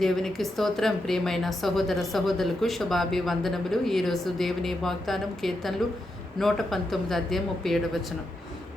దేవునికి స్తోత్రం. ప్రియమైన సహోదర సహోదరులకు శుభాభివందనములు. ఈరోజు దేవుని వాగ్దానం కీర్తనలు నూట పంతొమ్మిది అధ్యాయం ముప్పై ఏడు వచనం.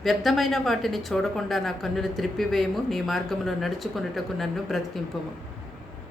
వ్యర్థమైన వాటిని చూడకుండా నా కన్నులు త్రిప్పివేయము. నీ మార్గంలో నడుచుకున్నటకు నన్ను బ్రతికింపము.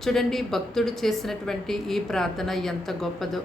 చూడండి భక్తుడు చేసినటువంటి ఈ ప్రార్థన ఎంత గొప్పదో.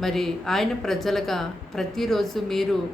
మరి ఆయన ప్రజలుగా ప్రతిరోజు మీరు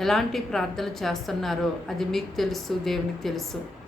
ఎలాంటి ప్రార్థనలు చేస్తున్నారో అది మీకు తెలుసు దేవునికి తెలుసు.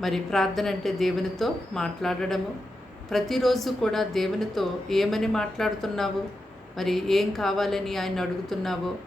మరి ప్రార్థన అంటే దేవునితో మాట్లాడడము. ప్రతిరోజు కూడా దేవునితో ఏమని మాట్లాడుతున్నావు? మరి ఏం కావాలని ఆయన అడుగుతున్నావో?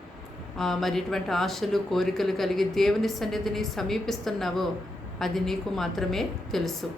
మరి ఇటువంటి ఆశలు కోరికలు కలిగి దేవుని సన్నిధిని సమీపిస్తున్నావో అది నీకు మాత్రమే తెలుసు.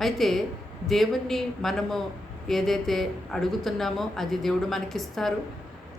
అయితే దేవుణ్ణి మనము ఏదైతే అడుగుతున్నామో అది దేవుడు మనకిస్తారు.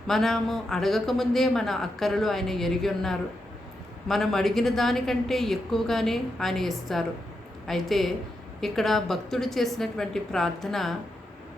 మనము అడగకముందే మన అక్కరలు ఆయన ఎరిగి ఉన్నారు. మనం అడిగిన దానికంటే ఎక్కువగానే ఆయన ఇస్తారు. అయితే ఇక్కడ భక్తుడు చేసినటువంటి ప్రార్థన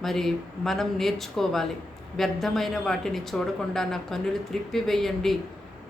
మరి మనం నేర్చుకోవాలి. వ్యర్థమైన వాటిని చూడకుండా నా కన్నులు త్రిప్పివేయండి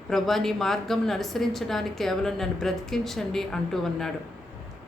ప్రభా నీ మార్గంను అనుసరించడానికి కేవలం నన్ను బ్రతికించండి అంటూ ఉన్నాడు.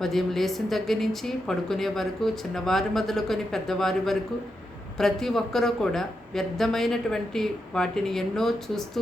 ఉదయం లేచిన దగ్గర నుంచి పడుకునే వరకు చిన్నవారి మొదలుకొని పెద్దవారి వరకు ప్రతి ఒక్కరూ కూడా వ్యర్థమైనటువంటి వాటిని ఎన్నో చూస్తూ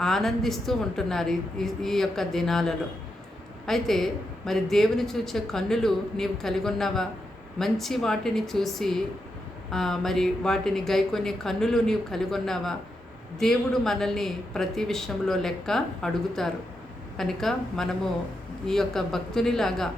ఆనందిస్తూ ఉంటున్నారు ఈ- ఈ- యొక్క దినాలలో. అయితే మరి దేవుని చూచే కన్నులు నీవు కలిగి ఉన్నావా? మంచి వాటిని చూసి మరి వాటిని గైకొనే కన్నులు నీవు కలిగి ఉన్నావా? దేవుడు మనల్ని ప్రతి విషయంలో లెక్క అడుగుతారు. కనుక మనము ఈ యొక్క భక్తునిలాగా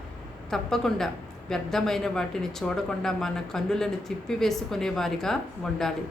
తప్పకుండా వ్యర్థమైన వాటిని చూడకుండా మన కన్నులను తిప్పివేసుకునే వారిగా ఉండాలి.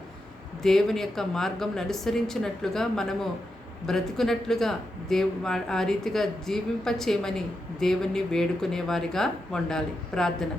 దేవుని యొక్క మార్గం అనుసరించినట్లుగా మనము బ్రతుకున్నట్లుగా దేవు ఆ రీతిగా జీవింపచేయమని దేవుణ్ణి వేడుకునేవారిగా ఉండాలి. ప్రార్థన.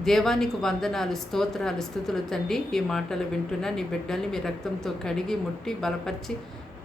దేవానికి వందనాలు స్తోత్రాలు స్థుతులు తండ్రి ఈ మాటలు వింటున్న నీ బిడ్డల్ని మీ రక్తంతో కడిగి ముట్టి బలపరిచి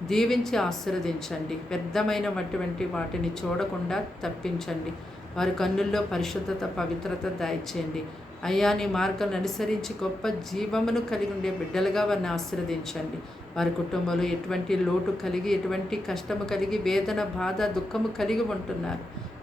దీవించి ఆశీర్వదించండి. వ్యర్థమైనటువంటి వాటిని చూడకుండా తప్పించండి. వారి కన్నుల్లో పరిశుద్ధత పవిత్రత దయచేయండి. అయ్యా నీ మార్గాలను అనుసరించి గొప్ప జీవమును కలిగి ఉండే బిడ్డలుగా వారిని ఆశీర్వదించండి. వారి కుటుంబంలో ఎటువంటి లోటు కలిగి ఎటువంటి కష్టము కలిగి వేదన బాధ దుఃఖము కలిగి ఉంటున్నారు.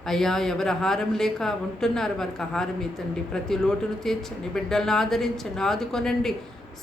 అయ్యా ఎవరు ఆహారం లేక ఉంటున్నారు వారికి ఆహారం ఇతండి ప్రతి లోటును తీర్చండి. బిడ్డలను ఆదరించండి. ఆదుకొనండి.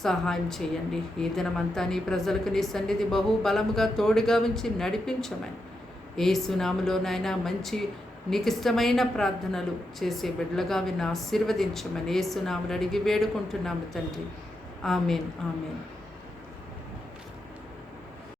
సహాయం చేయండి. ఈ దినమంతా నీ ప్రజలకు నీ సన్నిధి బహు బలముగా తోడుగా ఉంచి నడిపించమని. ఏ సునాములోనైనా మంచి నీకు ఇష్టమైన ప్రార్థనలు చేసే బిడ్డలుగా విన్న ఆశీర్వదించమని ఏ సునాములు అడిగి వేడుకుంటున్నాము తండ్రి. ఆమెన్. ఆమెన్.